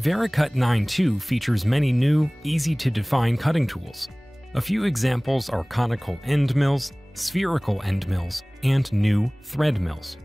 Vericut 9.2 features many new, easy-to-define cutting tools. A few examples are conical end mills, spherical end mills, and new thread mills.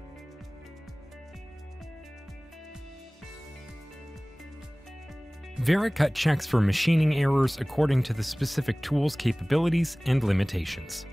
Vericut checks for machining errors according to the specific tool's capabilities and limitations.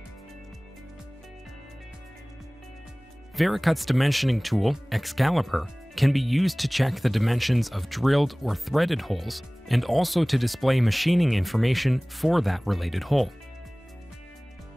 Vericut's dimensioning tool, X-Caliper, can be used to check the dimensions of drilled or threaded holes and also to display machining information for that related hole.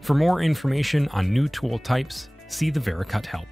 For more information on new tool types, see the Vericut help.